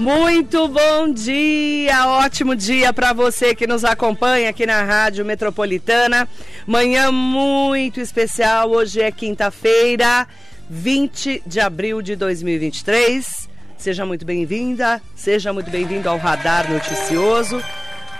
Muito bom dia, ótimo dia para você que nos acompanha aqui na Rádio Metropolitana. Manhã muito especial, hoje é quinta-feira, 20 de abril de 2023. Seja muito bem-vinda, seja muito bem-vindo ao Radar Noticioso,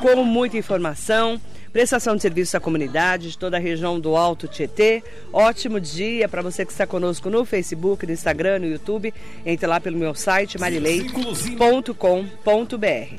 com muita informação prestação de serviço à comunidade de toda a região do Alto Tietê. Ótimo dia para você que está conosco no Facebook, no Instagram, no YouTube. Entre lá pelo meu site marileito.com.br.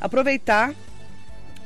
Aproveitar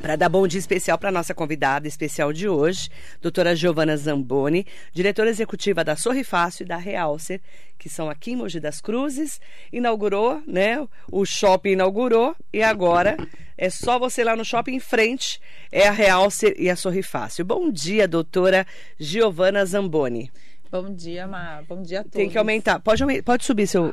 para dar bom dia especial para nossa convidada especial de hoje, doutora Giovana Zamboni, diretora executiva da Sorri Fácil e da Realcer, que são aqui em Mogi das Cruzes. Inaugurou, né? O shopping inaugurou e agora é só você lá no shopping em frente, é a Realcer e a Sorri Fácil. Bom dia, doutora Giovana Zamboni. Bom dia, Má. Bom dia a todos. Tem que aumentar. Pode, pode subir seu. Ah,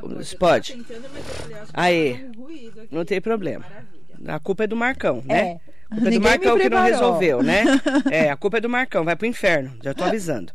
pode. pode. Tentando, mas Aí. Um não tem problema. Maravilha. A culpa é do Marcão, né? É. A culpa é do Marcão que não resolveu, né? É, a culpa é do Marcão, vai pro inferno, já tô avisando.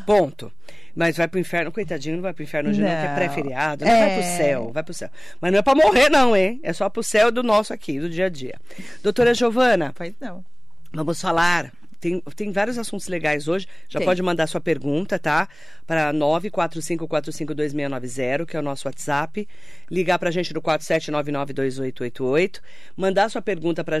Ponto. Mas vai pro inferno, coitadinho, não vai pro inferno hoje não, não que é pré-feriado, não é... vai pro céu, vai pro céu. Mas não é pra morrer não, hein? É só pro céu do nosso aqui, do dia a dia. Doutora Giovana. Pois não. Vamos falar tem, tem vários assuntos legais hoje. Já tem. pode mandar sua pergunta, tá? Para 945452690, que é o nosso WhatsApp. Ligar para a gente no 47992888. Mandar sua pergunta para a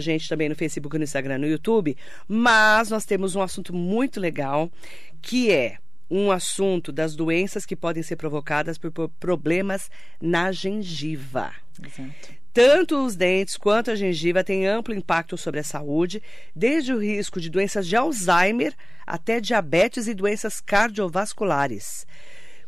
gente também no Facebook, no Instagram, no YouTube. Mas nós temos um assunto muito legal, que é um assunto das doenças que podem ser provocadas por problemas na gengiva. Exato. Tanto os dentes quanto a gengiva têm amplo impacto sobre a saúde, desde o risco de doenças de Alzheimer até diabetes e doenças cardiovasculares.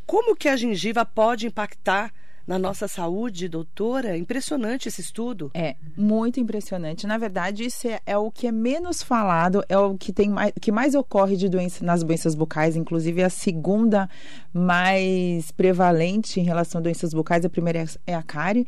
Como que a gengiva pode impactar na nossa saúde, doutora? Impressionante esse estudo. É, muito impressionante. Na verdade, isso é, é o que é menos falado, é o que, tem mais, que mais ocorre de doença, nas doenças bucais, inclusive é a segunda mais prevalente em relação a doenças bucais, a primeira é, é a cárie.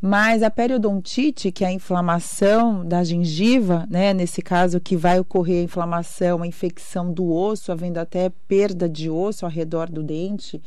Mas a periodontite, que é a inflamação da gengiva, né, nesse caso que vai ocorrer a inflamação, a infecção do osso, havendo até perda de osso ao redor do dente,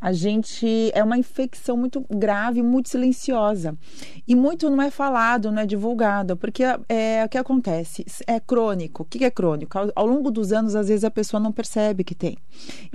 a gente é uma infecção muito grave, muito silenciosa. E muito não é falado, não é divulgado, porque é o que acontece? É crônico. O que é crônico? Ao, ao longo dos anos, às vezes a pessoa não percebe que tem.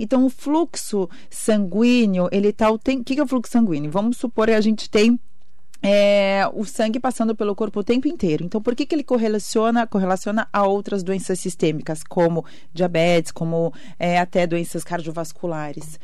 Então, o fluxo sanguíneo, ele tá o tem. O que é o fluxo sanguíneo? Vamos supor que a gente tem é, o sangue passando pelo corpo o tempo inteiro. Então, por que, que ele correlaciona, correlaciona a outras doenças sistêmicas, como diabetes, como é, até doenças cardiovasculares?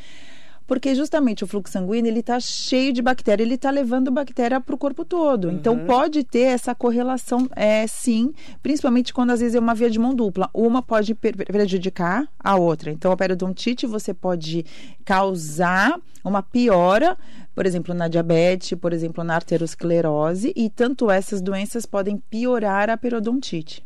porque justamente o fluxo sanguíneo ele está cheio de bactéria, ele está levando bactéria para o corpo todo. Uhum. Então pode ter essa correlação, é, sim, principalmente quando às vezes é uma via de mão dupla. Uma pode prejudicar a outra. Então a periodontite você pode causar uma piora por exemplo, na diabetes, por exemplo, na arteriosclerose, e tanto essas doenças podem piorar a periodontite.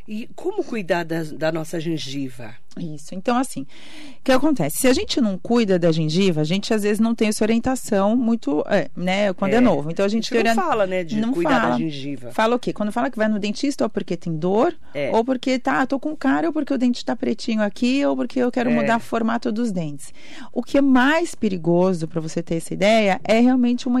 E como cuidar da, da, nossa gengiva? Isso. Então, assim, o que acontece? Se a gente não cuida da gengiva, a gente às vezes não tem essa orientação muito, é, né, quando é. é. novo. Então a gente não fala, né, de não cuidar fala. da gengiva. Fala o quê? Quando fala que vai no dentista, ou porque tem dor, é. ou porque tá, tô com cara, ou porque o dente tá pretinho aqui, ou porque eu quero é. mudar o formato dos dentes. O que é mais perigoso para você ter essa ideia é realmente uma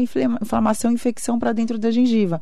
inflamação, infecção para dentro da gengiva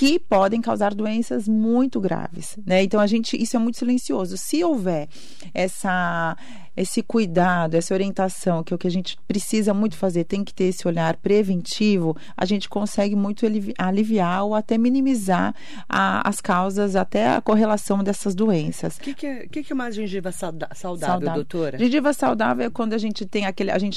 que podem causar doenças muito graves, né? Então a gente isso é muito silencioso. Se houver essa esse cuidado, essa orientação, que é o que a gente precisa muito fazer, tem que ter esse olhar preventivo, a gente consegue muito aliviar ou até minimizar a, as causas, até a correlação dessas doenças. O que, que, é, que, que é uma gengiva saudável, saudável, doutora? Gengiva saudável é quando a gente tem aquele, a gente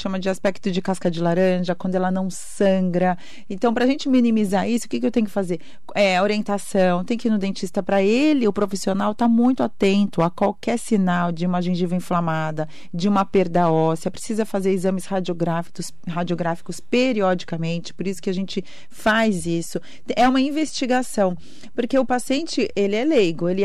chama de aspecto de casca de laranja, quando ela não sangra. Então, para a gente minimizar isso, o que, que eu tenho que fazer? É, orientação, tem que ir no dentista para ele, o profissional, estar tá muito atento a qualquer sinal de uma gengiva inflamada de uma perda óssea, precisa fazer exames radiográficos, radiográficos periodicamente, por isso que a gente faz isso. É uma investigação, porque o paciente, ele é leigo, ele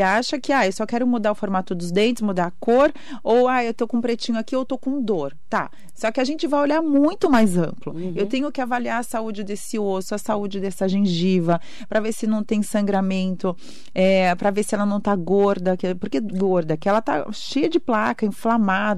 acha que, ah, eu só quero mudar o formato dos dentes, mudar a cor, ou, ah, eu tô com pretinho aqui, ou tô com dor. Tá, só que a gente vai olhar muito mais amplo. Uhum. Eu tenho que avaliar a saúde desse osso, a saúde dessa gengiva, para ver se não tem sangramento, é, para ver se ela não tá gorda, porque gorda, que ela tá cheia de placa, inflamada,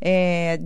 é,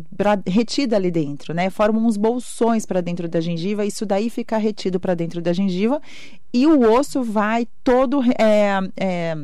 retida ali dentro, né? Formam uns bolsões para dentro da gengiva, isso daí fica retido para dentro da gengiva e o osso vai todo é, é,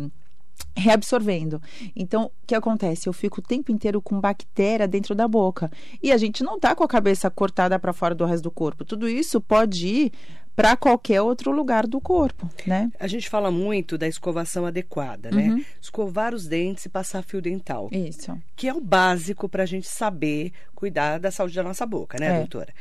reabsorvendo. Então, o que acontece? Eu fico o tempo inteiro com bactéria dentro da boca. E a gente não tá com a cabeça cortada para fora do resto do corpo. Tudo isso pode ir para qualquer outro lugar do corpo, né? A gente fala muito da escovação adequada, né? Uhum. Escovar os dentes e passar fio dental. Isso. Que é o básico para a gente saber cuidar da saúde da nossa boca, né, É. doutora?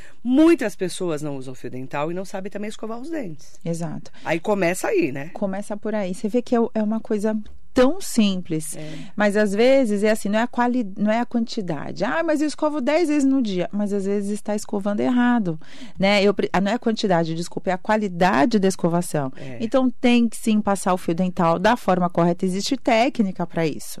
Muitas pessoas não usam fio dental e não sabem também escovar os dentes. Exato. Aí começa aí, né? Começa por aí. Você vê que é, é uma coisa tão simples. É. Mas às vezes é assim, não é a quali, não é a quantidade. Ah, mas eu escovo 10 vezes no dia, mas às vezes está escovando errado, né? Eu ah, não é a quantidade, desculpa, é a qualidade da escovação. É. Então tem que sim passar o fio dental da forma correta, existe técnica para isso.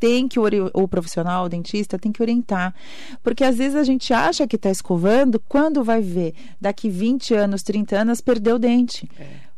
Tem que o profissional, o dentista, tem que orientar. Porque às vezes a gente acha que está escovando, quando vai ver, daqui 20 anos, 30 anos, perdeu o dente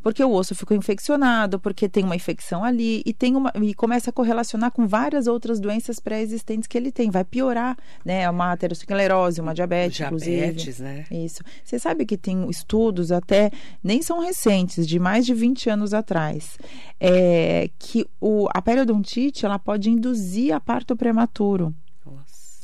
porque o osso ficou infeccionado, porque tem uma infecção ali e tem uma e começa a correlacionar com várias outras doenças pré-existentes que ele tem, vai piorar, né? Uma aterosclerose, uma diabetes, inclusive. Diabetes, né? Isso. Você sabe que tem estudos até, nem são recentes, de mais de 20 anos atrás, é, que o, a periodontite ela pode induzir a parto prematuro.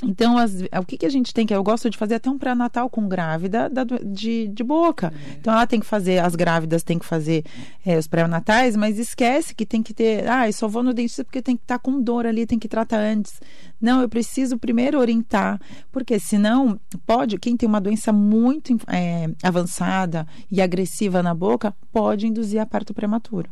Então, as- o que, que a gente tem que. Eu gosto de fazer até um pré-natal com grávida da de, de boca. Então, ela tem que fazer, as grávidas têm que fazer é, os pré-natais, mas esquece que tem que ter. Ah, eu só vou no dentista porque tem que estar com dor ali, tem que tratar antes. Não, eu preciso primeiro orientar, porque senão pode. Quem tem uma doença muito é, avançada e agressiva na boca pode induzir a parto prematuro.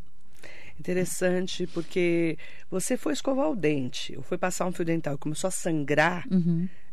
Interessante, porque você foi escovar o dente, ou foi passar um fio dental e começou a sangrar,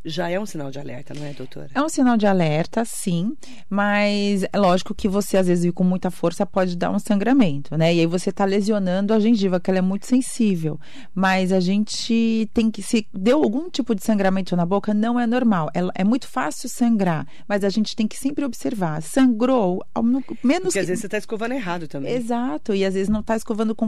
já é um sinal de alerta, não é, doutora? É um sinal de alerta, sim, mas é lógico que você, às vezes, com muita força, pode dar um sangramento, né? E aí você está lesionando a gengiva, que ela é muito sensível. Mas a gente tem que, se deu algum tipo de sangramento na boca, não é normal. É, é muito fácil sangrar, mas a gente tem que sempre observar. Sangrou, ao no- menos Porque que... às vezes você está escovando errado também. Exato, e às vezes não está escovando com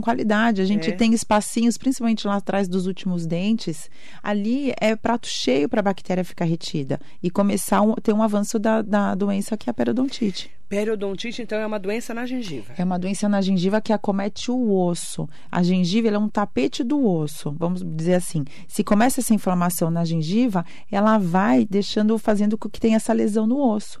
qualidade. A gente É. tem espacinhos, principalmente lá atrás dos últimos dentes. Ali é prato cheio para a bactéria ficar retida e começar a ter um avanço da, da doença que é a periodontite. Periodontite, então, é uma doença na gengiva. É uma doença na gengiva que acomete o osso. A gengiva ela é um tapete do osso, vamos dizer assim. Se começa essa inflamação na gengiva, ela vai deixando, fazendo com que tenha essa lesão no osso.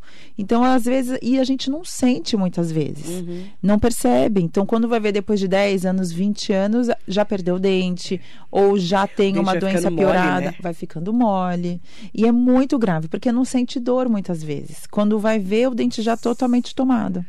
Então, às vezes, e a gente não sente muitas vezes, Uhum. não percebe. Então, quando vai ver depois de 10 anos, 20 anos, já perdeu o dente, ou já tem uma doença ficando mole, piorada, né? vai ficando mole. E é muito grave, porque não sente dor muitas vezes. Quando vai ver, o dente já totalmente tomado.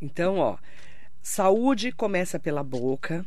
Então, ó, saúde começa pela boca.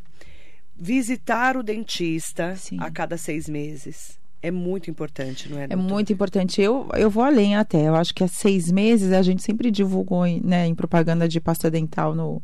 Visitar o dentista Sim. a cada seis meses é muito importante, não é? É muito importante. Eu, eu vou além até. Eu acho que há seis meses a gente sempre divulgou né, em propaganda de pasta dental no,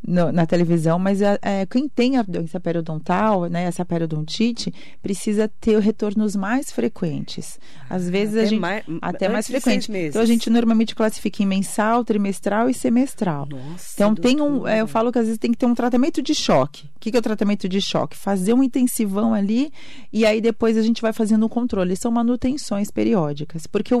no- na televisão, mas é, é, quem tem a doença periodontal, né, essa periodontite, precisa ter retornos mais frequentes. Às vezes Até a gente. mais- até mais frequente. Então a gente normalmente classifica em mensal, trimestral e semestral. Nossa, Então tem um, é, eu falo que às vezes tem que ter um tratamento de choque. O que, que é o tratamento de choque? Fazer um intensivão ali e aí depois a gente vai fazendo o controle. São manutenções periódicas, porque o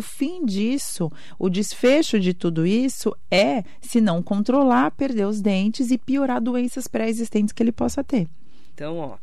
fim disso, o desfecho de tudo isso é, se não controlar, perder os dentes e piorar doenças pré-existentes que ele possa ter. Então, ó,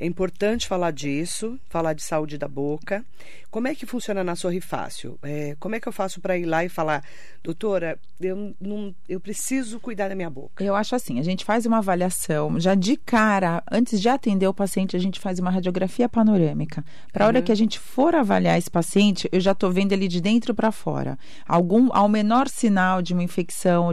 é importante falar disso, falar de saúde da boca. Como é que funciona na Sorri Fácil? É, como é que eu faço para ir lá e falar, doutora, eu, não, eu preciso cuidar da minha boca? Eu acho assim, a gente faz uma avaliação, já de cara, antes de atender o paciente, a gente faz uma radiografia panorâmica. Para a hora que a gente for avaliar esse paciente, eu já estou vendo ele de dentro para fora. Algum, ao menor sinal de uma infecção,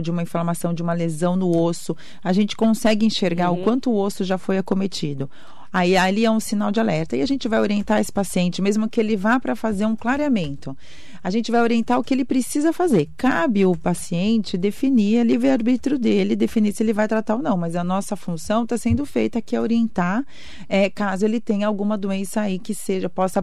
de uma inflamação, de uma lesão no osso, a gente consegue enxergar o quanto o osso já foi acometido. Aí ali é um sinal de alerta. E a gente vai orientar esse paciente, mesmo que ele vá para fazer um clareamento. A gente vai orientar o que ele precisa fazer. Cabe o paciente definir livre-arbítrio dele, definir se ele vai tratar ou não, mas a nossa função está sendo feita que é orientar é, caso ele tenha alguma doença aí que seja, possa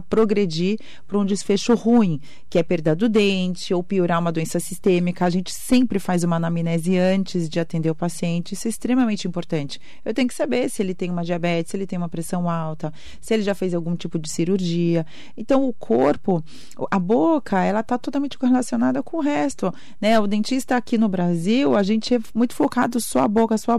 progredir para um desfecho ruim, que é perda do dente ou piorar uma doença sistêmica. A gente sempre faz uma anamnese antes de atender o paciente, isso é extremamente importante. Eu tenho que saber se ele tem uma diabetes, se ele tem uma pressão alta, se ele já fez algum tipo de cirurgia. Então, o corpo, a boca, ela está totalmente correlacionada com o resto, né? O dentista aqui no Brasil, a gente é muito focado só a boca, só a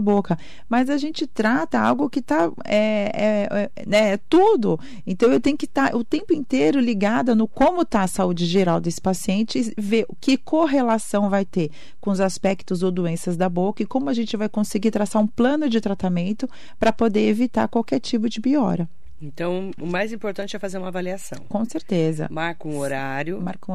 boca, mas a gente trata algo que está é, é, é, né, é tudo. Então, eu tenho que estar tá o tempo inteiro ligada no como está a saúde geral desse paciente ver que correlação vai ter com os aspectos ou doenças da boca e como a gente vai conseguir traçar um plano de tratamento para poder evitar qualquer tipo de piora. Então, o mais importante é fazer uma avaliação. Com certeza. Marca um horário. Marca um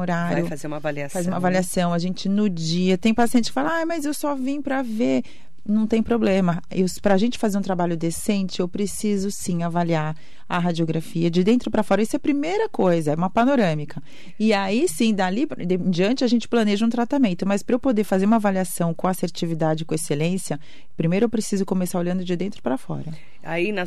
horário. Vai fazer uma avaliação. Faz uma avaliação. A gente, no dia, tem paciente que fala, ah, mas eu só vim para ver não tem problema. Para a gente fazer um trabalho decente, eu preciso sim avaliar a radiografia de dentro para fora. Isso é a primeira coisa, é uma panorâmica. E aí sim, dali em diante, a gente planeja um tratamento. Mas para eu poder fazer uma avaliação com assertividade, com excelência, primeiro eu preciso começar olhando de dentro para fora. Aí na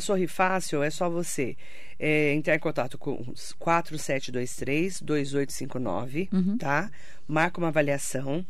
Sorri Fácil é só você é, entrar em contato com 4723-2859, uhum. tá? Marca uma avaliação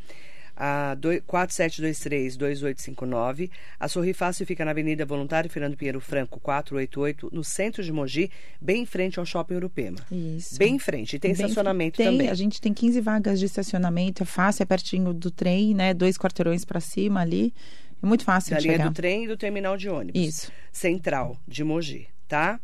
a 4723-2859. A Sorri Fácil fica na Avenida Voluntário Fernando Pinheiro Franco, 488, no centro de Mogi, bem em frente ao Shopping Urupema. Isso. Bem em frente. E tem bem estacionamento tem, também. A gente tem 15 vagas de estacionamento, é fácil, é pertinho do trem, né? Dois quarteirões para cima ali. É muito fácil da de linha do trem e do terminal de ônibus. Isso. Central de Mogi, tá?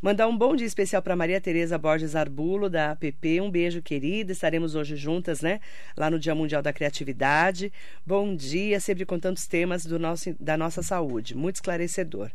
Mandar um bom dia especial para Maria Tereza Borges Arbulo, da APP. Um beijo, querida. Estaremos hoje juntas, né? Lá no Dia Mundial da Criatividade. Bom dia, sempre com tantos temas do nosso, da nossa saúde. Muito esclarecedor.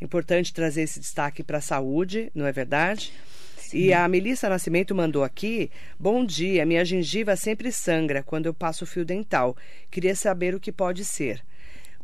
Importante trazer esse destaque para a saúde, não é verdade? Sim. E a Melissa Nascimento mandou aqui: Bom dia, minha gengiva sempre sangra quando eu passo fio dental. Queria saber o que pode ser.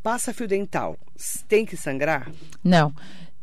Passa fio dental, tem que sangrar? Não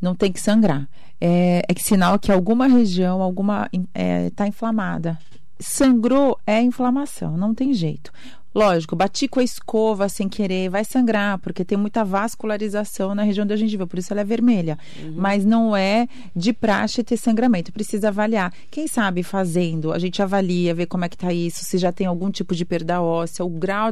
não tem que sangrar. É, é sinal que alguma região, alguma está é, tá inflamada. Sangrou é inflamação, não tem jeito. Lógico, bati com a escova sem querer, vai sangrar, porque tem muita vascularização na região da gengiva, por isso ela é vermelha. Uhum. Mas não é de praxe ter sangramento, precisa avaliar. Quem sabe fazendo, a gente avalia, vê como é que tá isso, se já tem algum tipo de perda óssea, o grau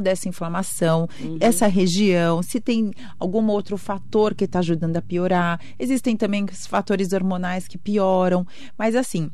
dessa inflamação, uhum. essa região, se tem algum outro fator que está ajudando a piorar. Existem também os fatores hormonais que pioram, mas assim,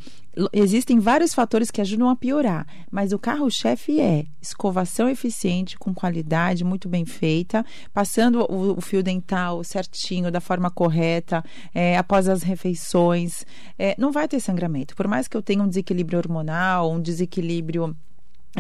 existem vários fatores que ajudam a piorar, mas o carro-chefe é escovação eficiente, com qualidade, muito bem feita, passando o, o fio dental certinho, da forma correta, é, após as refeições. É, não vai ter sangramento. Por mais que eu tenha um desequilíbrio hormonal, um desequilíbrio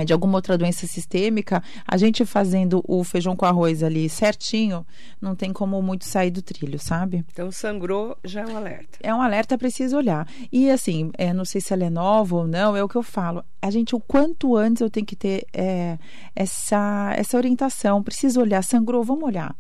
de alguma outra doença sistêmica, a gente fazendo o feijão com arroz ali certinho, não tem como muito sair do trilho, sabe? Então, sangrou já é um alerta. É um alerta, precisa olhar. E assim, é, não sei se ela é nova ou não, é o que eu falo. A gente, o quanto antes eu tenho que ter é, essa, essa orientação. Preciso olhar, sangrou, vamos olhar.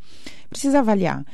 Precisa avaliar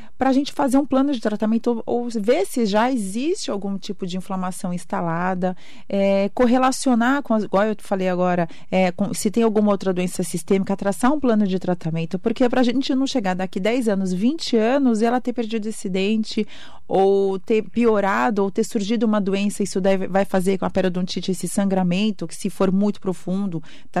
para a gente fazer um plano de tratamento ou, ver se já existe algum tipo de inflamação instalada, é, correlacionar com, as, igual eu falei agora, é, com, se tem alguma outra doença sistêmica, traçar um plano de tratamento, porque para a gente não chegar daqui 10 anos, 20 anos e ela ter perdido esse dente, ou ter piorado, ou ter surgido uma doença, isso deve, vai fazer com a periodontite esse sangramento, que se for muito profundo, está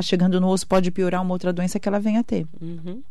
chegando no osso, pode piorar uma outra doença que ela venha a ter. Uhum.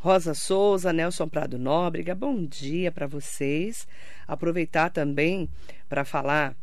Rosa Souza, Nelson Prado Nóbrega, bom dia para vocês. Aproveitar também para falar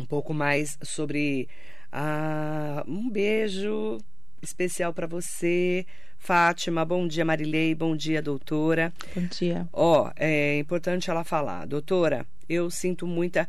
um pouco mais sobre ah, um beijo especial para você, Fátima. Bom dia, Marilei. Bom dia, doutora. Bom dia. Ó, é importante ela falar, doutora. Eu sinto muita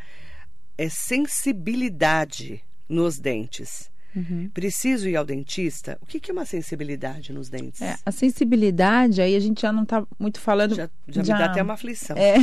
é, sensibilidade nos dentes. Uhum. Preciso ir ao dentista? O que, que é uma sensibilidade nos dentes? É, a sensibilidade, aí a gente já não está muito falando. Já, já, já, me dá até uma aflição. É.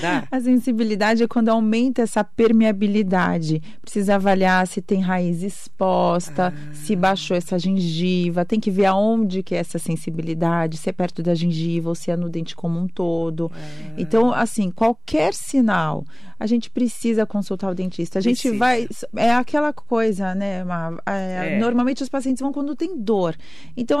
Dá? A sensibilidade é quando aumenta essa permeabilidade. Precisa avaliar se tem raiz exposta, ah. se baixou essa gengiva. Tem que ver aonde que é essa sensibilidade, se é perto da gengiva ou se é no dente como um todo. Ah. Então, assim, qualquer sinal a gente precisa consultar o dentista. A gente Precisa. vai. É aquela coisa, né, Ma? É, É. Normalmente os pacientes vão quando tem dor. Então,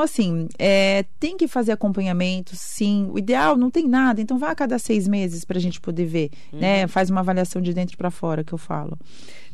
assim, é, tem que fazer acompanhamento, sim. O ideal não tem nada, então vá a cada seis meses para a gente poder ver, Uhum. né? Faz uma avaliação de dentro para fora, que eu falo.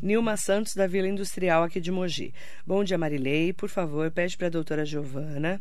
Nilma Santos, da Vila Industrial, aqui de Mogi. Bom dia, Marilei. Por favor, pede para a doutora Giovana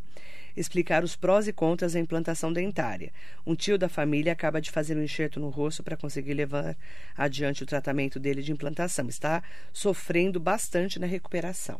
explicar os prós e contras da implantação dentária. Um tio da família acaba de fazer um enxerto no rosto para conseguir levar adiante o tratamento dele de implantação. Está sofrendo bastante na recuperação.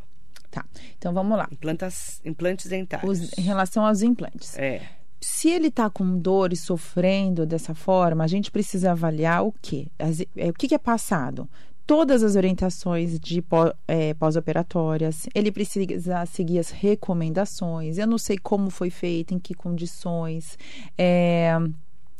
Tá. Então vamos lá. Implantas, implantes dentários. Os- em relação aos implantes. É. Se ele está com dor e sofrendo dessa forma, a gente precisa avaliar o quê? As- é, o que, que é passado? Todas as orientações de é, pós-operatórias, ele precisa seguir as recomendações. Eu não sei como foi feito, em que condições. É,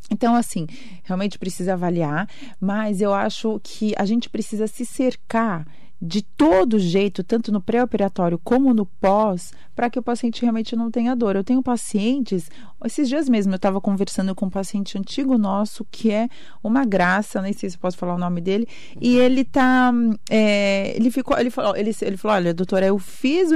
então, assim, realmente precisa avaliar, mas eu acho que a gente precisa se cercar de todo jeito, tanto no pré-operatório como no pós, para que o paciente realmente não tenha dor. Eu tenho pacientes, esses dias mesmo eu estava conversando com um paciente antigo nosso, que é uma graça, nem sei se eu posso falar o nome dele, e ele tá. é, ele ficou, ele falou, ele, ele falou: olha, doutora, eu fiz o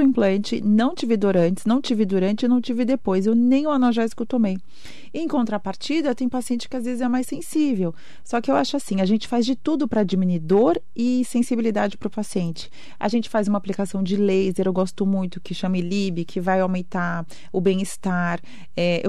implante, não tive dor antes, não tive durante e não tive depois. Eu nem o analgésico tomei. Em contrapartida, tem paciente que às vezes é mais sensível. Só que eu acho assim, a gente faz de tudo para diminuir dor e sensibilidade para o paciente. A gente faz uma aplicação de laser, eu gosto muito, que chama Lib, que vai aumentar o bem-estar. É,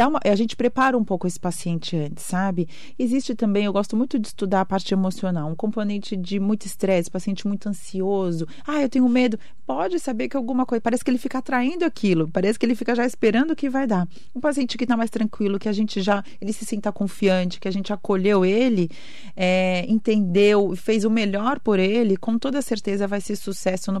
a gente prepara um pouco esse paciente antes, sabe? Existe também, eu gosto muito de estudar a parte emocional, um componente de muito estresse, paciente muito ansioso. Ah, eu tenho medo. Pode saber que alguma coisa, parece que ele fica atraindo aquilo, parece que ele fica já esperando o que vai dar. Um paciente que está mais tranquilo, que a gente já, ele se sinta confiante, que a gente acolheu ele, é, entendeu, fez o melhor por ele, com toda certeza vai ser sucesso no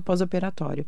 pós-operatório.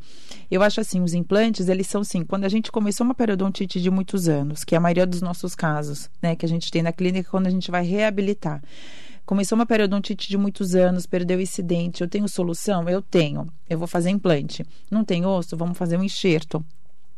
Eu acho assim, os implantes, eles são assim, quando a gente começou uma periodontite de muitos anos, que é a maioria dos nossos casos, né, que a gente tem na clínica quando a gente vai reabilitar. Começou uma periodontite de muitos anos, perdeu esse dente. Eu tenho solução? Eu tenho. Eu vou fazer implante. Não tem osso? Vamos fazer um enxerto.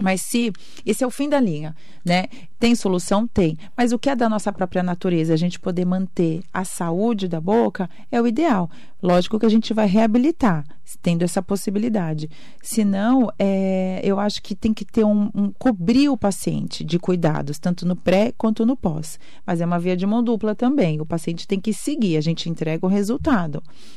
Mas se esse é o fim da linha, né? Tem solução? Tem. Mas o que é da nossa própria natureza? A gente poder manter a saúde da boca é o ideal. Lógico que a gente vai reabilitar, tendo essa possibilidade. Senão, é, eu acho que tem que ter um, um cobrir o paciente de cuidados, tanto no pré quanto no pós. Mas é uma via de mão dupla também. O paciente tem que seguir, a gente entrega o resultado.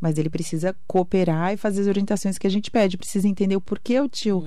Mas ele precisa cooperar e fazer as orientações que a gente pede. Precisa entender o porquê o tio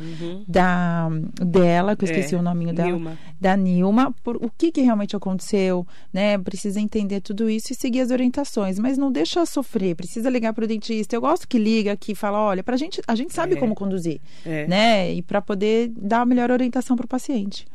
da dela, que eu esqueci É, o nominho dela, Nilma. da Nilma, por, o que, que realmente aconteceu, né? Precisa entender tudo isso e seguir as orientações, mas não deixa sofrer, precisa ligar para o dentista. Eu gosto que liga, que fala, olha, pra gente, a gente sabe É. como conduzir, É. né? E para poder dar a melhor orientação para o paciente.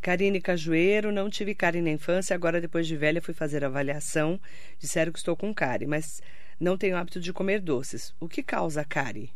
Karine Cajueiro, não tive cárie na infância, agora depois de velha fui fazer avaliação, disseram que estou com cárie, mas não tenho hábito de comer doces. O que causa cárie?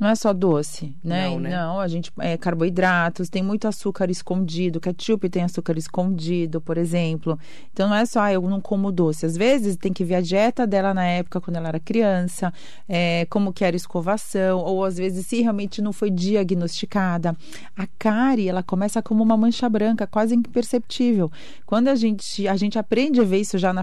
Não é só doce, né? Não, né? Não, a gente é carboidratos, tem muito açúcar escondido, ketchup tem açúcar escondido, por exemplo. Então não é só ah, eu não como doce. Às vezes tem que ver a dieta dela na época quando ela era criança, é, como que era escovação, ou às vezes se realmente não foi diagnosticada. A cárie, ela começa como uma mancha branca, quase imperceptível. Quando a gente a gente aprende a ver isso já na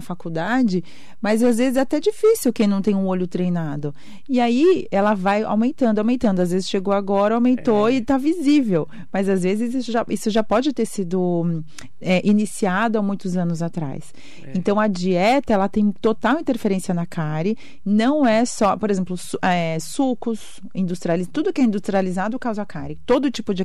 faculdade, mas às vezes é até difícil quem não tem um olho treinado. E aí ela vai aumentando, aumentando. Às vezes chegou agora, aumentou É. e está visível. Mas às vezes isso já, isso já pode ter sido é, iniciado há muitos anos atrás. É. Então a dieta ela tem total interferência na cárie. Não é só, por exemplo, su- é, sucos industrializados. Tudo que é industrializado causa cárie. Todo tipo de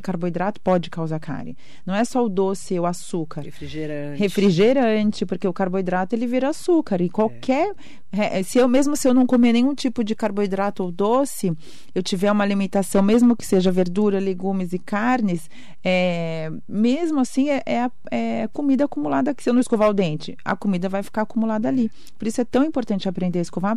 carboidrato pode causar cárie. Não é só o doce, o açúcar Refrigerante. refrigerante, porque o carboidrato ele vira açúcar e qualquer é, se eu mesmo se eu não comer nenhum tipo de carboidrato ou doce, eu tiver uma alimentação mesmo que seja verdura, legumes e carnes, é, mesmo assim é, é, é comida acumulada que se eu não escovar o dente, a comida vai ficar acumulada ali. Por isso é tão importante aprender a escovar,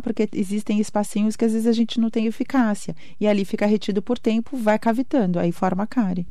porque existem espacinhos que às vezes a gente não tem eficácia e ali fica retido por tempo, vai cavitando, aí forma cárie.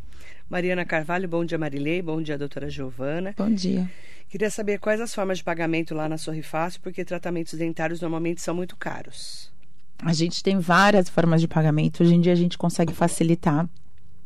Mariana Carvalho, bom dia Marilei, bom dia doutora Giovana. Bom dia. Queria saber quais as formas de pagamento lá na Sorri Fácil, porque tratamentos dentários normalmente são muito caros. A gente tem várias formas de pagamento. Hoje em dia a gente consegue facilitar.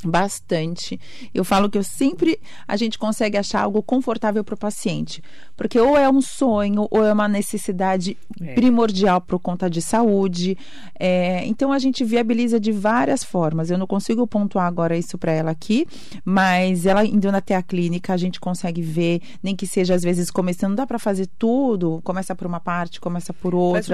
Bastante. Eu falo que eu sempre a gente consegue achar algo confortável para o paciente, porque ou é um sonho ou é uma necessidade é. primordial por conta de saúde. É, então a gente viabiliza de várias formas. Eu não consigo pontuar agora isso para ela aqui, mas ela indo até a clínica a gente consegue ver, nem que seja às vezes começando, não dá para fazer tudo. Começa por uma parte, começa por outra. Mas o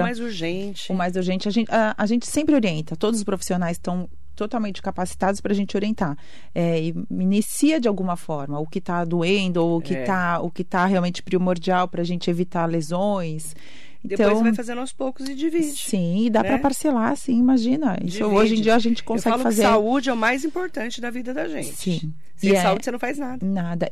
mais urgente. O mais urgente a gente a, a gente sempre orienta. Todos os profissionais estão totalmente capacitados para a gente orientar. É, inicia de alguma forma o que está doendo ou o que está é. o que tá realmente primordial para a gente evitar lesões. Depois então, vai fazendo aos poucos e divide. Sim, dá né? para parcelar, sim, imagina. Isso hoje em dia a gente consegue eu falo fazer. Que saúde é o mais importante da vida da gente. Sim. Sem e saúde é... você não faz nada. Nada.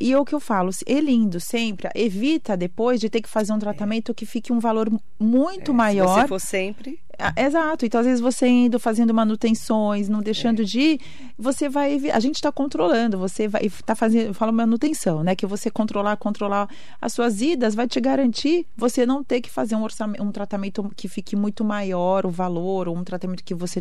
E é o que eu falo, é lindo sempre, evita depois de ter que fazer um tratamento é. que fique um valor muito é, maior. Se você for sempre. Ah, exato. Então, às vezes, você indo fazendo manutenções, não deixando é. de ir, você vai. A gente está controlando, você vai está fazendo, eu falo manutenção, né? Que você controlar, controlar as suas idas vai te garantir você não ter que fazer um orçamento, um tratamento que fique muito maior o valor, ou um tratamento que você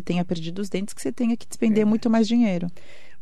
tenha perdido os dentes, que você tenha que despender muito mais dinheiro.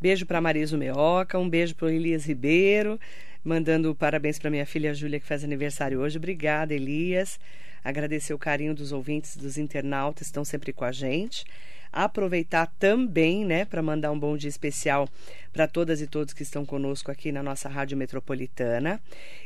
Beijo para Mariso Meoca, um beijo para Elias Ribeiro, mandando parabéns para minha filha Júlia, que faz aniversário hoje. Obrigada, Elias. Agradecer o carinho dos ouvintes, dos internautas, estão sempre com a gente. Aproveitar também, né, para mandar um bom dia especial para todas e todos que estão conosco aqui na nossa Rádio Metropolitana.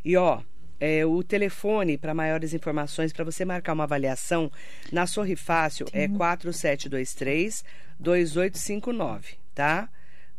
E ó, é, o telefone para maiores informações para você marcar uma avaliação na Sorri Fácil é 4723 2859, tá?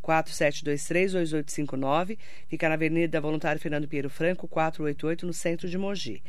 4723-2859. Fica na Avenida Voluntário Fernando Pinheiro Franco, 488, no centro de Mogi.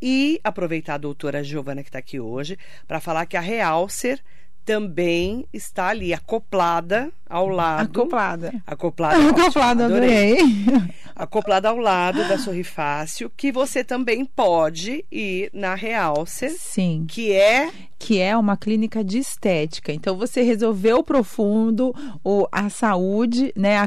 E aproveitar a doutora Giovana, que está aqui hoje, para falar que a Realcer também está ali acoplada ao lado. Acoplada. Acoplada. Acoplada, adorei. Acoplada ao lado da Sorri Fácil, que você também pode ir na Realcer. Sim. Que é que é uma clínica de estética. Então você resolveu profundo ou a saúde, né? A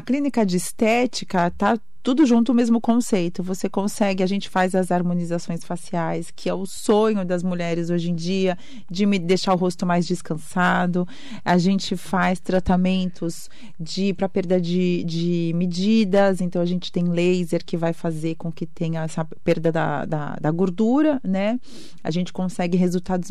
clínica de estética tá tudo junto o mesmo conceito. Você consegue, a gente faz as harmonizações faciais, que é o sonho das mulheres hoje em dia, de me deixar o rosto mais descansado. A gente faz tratamentos de para perda de, de medidas, então a gente tem laser que vai fazer com que tenha essa perda da, da, da gordura, né? A gente consegue resultados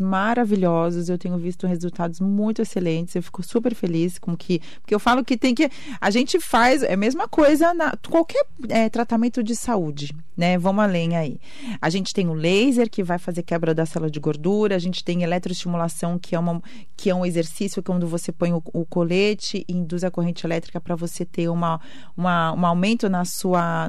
maravilhosos. Eu tenho visto resultados muito excelentes. Eu fico super feliz com que. Porque eu falo que tem que. A gente faz, é a mesma coisa na qualquer é, tratamento de saúde, né? Vamos além aí. A gente tem o laser, que vai fazer quebra da célula de gordura, a gente tem eletroestimulação, que é, uma, que é um exercício quando você põe o, o colete e induz a corrente elétrica para você ter uma, uma, um aumento na sua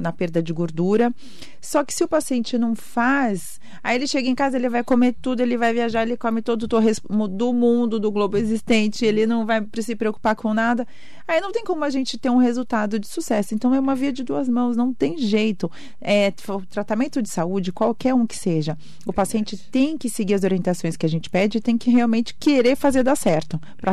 na perda de gordura. Só que se o paciente não faz, aí ele chega em casa, ele vai comer tudo, ele vai viajar, ele come todo o torresmo do mundo, do globo existente, ele não vai se preocupar com nada. Aí não tem como a gente ter um resultado de sucesso. Então é uma via de duas mãos, não tem jeito. É, tratamento de saúde, qualquer um que seja, o paciente tem que seguir as orientações que a gente pede e tem que realmente querer fazer dar certo. Para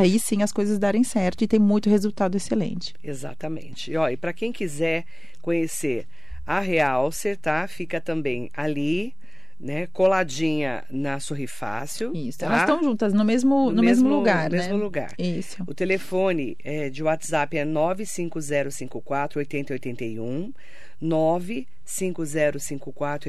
aí sim as coisas darem certo e tem muito resultado excelente. Exatamente. E, ó, e para quem quiser conhecer a Realcer, tá? Fica também ali né, coladinha na Sorri Fácil. Isso, tá? elas estão juntas no mesmo, no, no mesmo, mesmo, lugar, no né? mesmo lugar. Isso. O telefone é, de WhatsApp é 95054 8081, 95054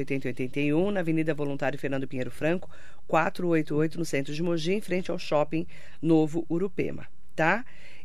8081, na Avenida Voluntário Fernando Pinheiro Franco, 488, no centro de Mogi, em frente ao Shopping Novo Urupema, tá?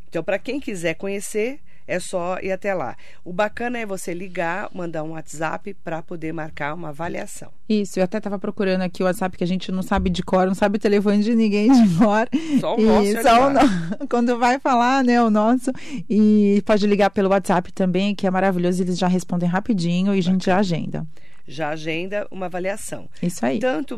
Então, para quem quiser conhecer, é só ir até lá. O bacana é você ligar, mandar um WhatsApp para poder marcar uma avaliação. Isso, eu até estava procurando aqui o WhatsApp que a gente não sabe de cor, não sabe o telefone de ninguém de cor. Só o nosso. E só o no... Quando vai falar, né, o nosso. E pode ligar pelo WhatsApp também, que é maravilhoso, eles já respondem rapidinho e a gente já agenda já agenda uma avaliação. Isso aí. Tanto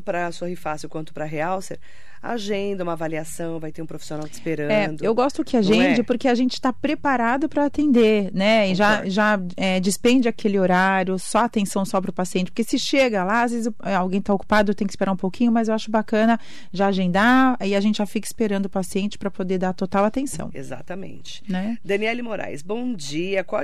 para a Sorri Fácil quanto para a Realcer, agenda uma avaliação, vai ter um profissional te esperando. É, eu gosto que agende é? porque a gente está preparado para atender, né? E já, já é, despende aquele horário, só atenção só para o paciente. Porque se chega lá, às vezes é, alguém está ocupado, tem que esperar um pouquinho, mas eu acho bacana já agendar e a gente já fica esperando o paciente para poder dar total atenção. Exatamente. Né? Daniele Moraes, bom dia. Qual a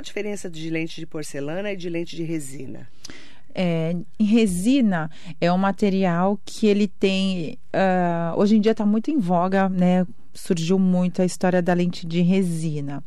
diferença de lente de porcelana e de lente de resina? É, resina é um material que ele tem. Uh, hoje em dia está muito em voga, né? Surgiu muito a história da lente de resina.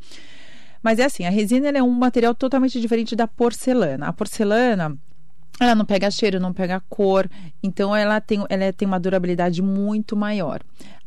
Mas é assim, a resina é um material totalmente diferente da porcelana. A porcelana ela não pega cheiro, não pega cor, então ela tem, ela tem uma durabilidade muito maior.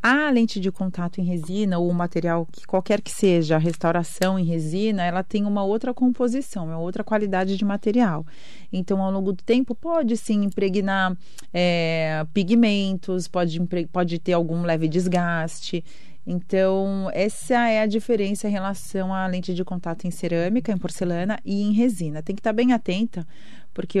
A lente de contato em resina, ou material que qualquer que seja, a restauração em resina, ela tem uma outra composição, uma outra qualidade de material. Então, ao longo do tempo, pode sim impregnar é, pigmentos, pode, pode ter algum leve desgaste. Então, essa é a diferença em relação à lente de contato em cerâmica, em porcelana e em resina. Tem que estar bem atenta, porque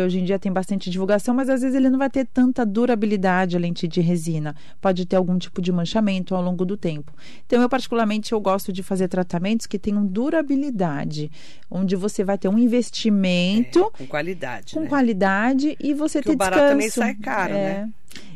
hoje em dia tem bastante divulgação, mas às vezes ele não vai ter tanta durabilidade a lente de resina. Pode ter algum tipo de manchamento ao longo do tempo. Então, eu particularmente eu gosto de fazer tratamentos que tenham durabilidade, onde você vai ter um investimento é, com qualidade, com né? qualidade e você Porque ter o descanso. barato também sai caro, é. né?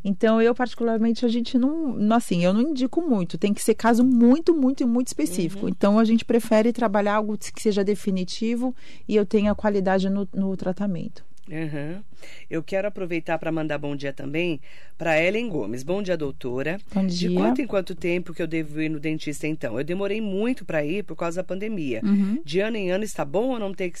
Então, eu particularmente, a gente não, assim, eu não indico muito. Tem que ser caso muito, muito, muito específico. Uhum. Então, a gente prefere trabalhar algo que seja definitivo e eu tenha qualidade no, no tratamento. Uhum. Eu quero aproveitar para mandar bom dia também para Ellen Gomes. Bom dia, doutora. Bom dia. De quanto em quanto tempo que eu devo ir no dentista, então? Eu demorei muito para ir por causa da pandemia. Uhum. De ano em ano está bom ou não tem que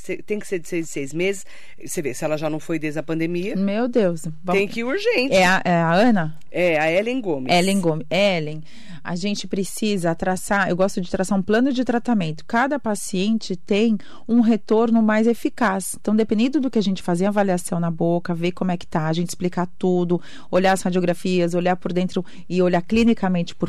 ser, tem que ser de seis, seis meses? Você vê, se ela já não foi desde a pandemia, Meu Deus. Bom, tem que ir urgente. é, a, é a Ana? É, a Ellen Gomes. Ellen Gomes. Ellen, a gente precisa traçar, eu gosto de traçar um plano de tratamento. Cada paciente tem um retorno mais eficaz. Então, dependendo do que a gente fazer, avaliação na boca, ver como é que tá, a gente explicar tudo, olhar as radiografias, olhar por dentro e olhar clinicamente por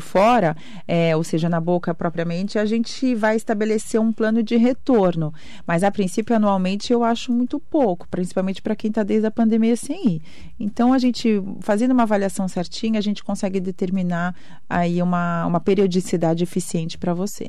fora, é, ou seja, na boca propriamente, a gente vai estabelecer um plano de retorno. Mas, a princípio, anualmente, eu acho muito pouco, principalmente para quem está desde a pandemia sem ir. Então, a gente, fazendo uma avaliação certinha, a gente consegue determinar aí uma, uma periodicidade eficiente para você.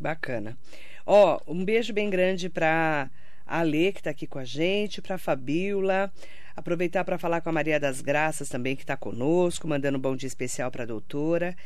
Bacana. Ó, um beijo bem grande para a Lê, que está aqui com a gente, para a Fabiola. Aproveitar para falar com a Maria das Graças também, que está conosco, mandando um bom dia especial para a doutora.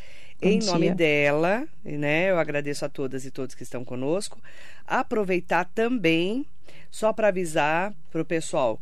Bom em dia. nome dela, né? Eu agradeço a todas e todos que estão conosco. Aproveitar também, só para avisar para o pessoal,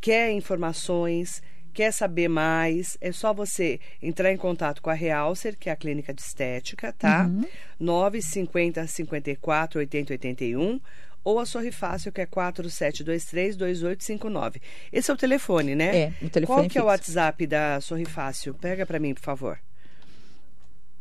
quer informações, quer saber mais, é só você entrar em contato com a Realcer, que é a clínica de estética, tá? Uhum. 950 54 80 81 ou a Sorri Fácil, que é 4723 2859. Esse é o telefone, né? É, o telefone Qual que é o. WhatsApp da Sorri Fácil? Pega para mim, por favor.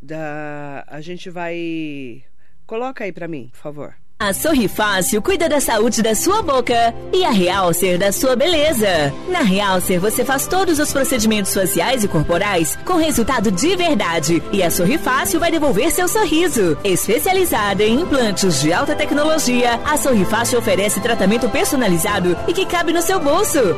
Da a gente vai Coloca aí para mim, por favor. A Sorri Fácil cuida da saúde da sua boca e a Realcer da sua beleza. Na Realcer você faz todos os procedimentos faciais e corporais com resultado de verdade e a Sorri Fácil vai devolver seu sorriso. Especializada em implantes de alta tecnologia, a Sorri Fácil oferece tratamento personalizado e que cabe no seu bolso.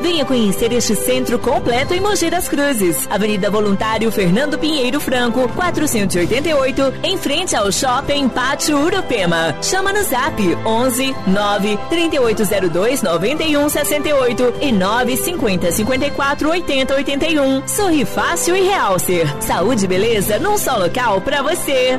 Venha conhecer este centro completo em Mogi das Cruzes, Avenida Voluntário Fernando Pinheiro Franco, 488, em frente ao Shopping Pátio Urupema. Chama no zap 11 9 3802 91 68 e 9 50 54 80 81. Sorri fácil e realcer. Saúde e beleza num só local pra você.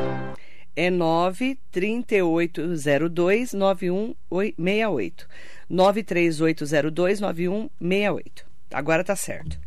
É 93802 9168. 93802 9168. Agora tá certo.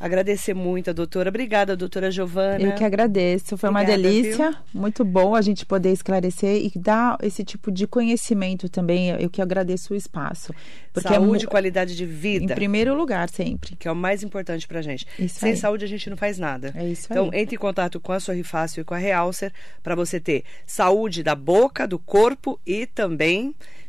Agradecer muito a doutora. Obrigada, doutora Giovana. Eu que agradeço. Foi uma Obrigada, delícia. Muito bom a gente poder esclarecer e dar esse tipo de conhecimento também. Eu que agradeço o espaço. Porque Saúde e é qualidade de vida. em primeiro lugar, sempre. que é o mais importante pra gente. Isso Sem aí. saúde a gente não faz nada. É isso então, aí. entre em contato com a Sorri Fácil e com a Realcer para você ter saúde da boca, do corpo e também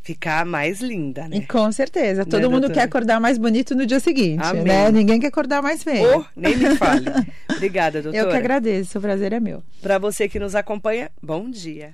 ficar mais linda, né? E com certeza. Todo Né, mundo doutora? quer acordar mais bonito no dia seguinte, Amém. né? Ninguém quer acordar mais feio. Ou nem me fale. Obrigada, doutora. Eu que agradeço. O prazer é meu. Para você que nos acompanha, bom dia.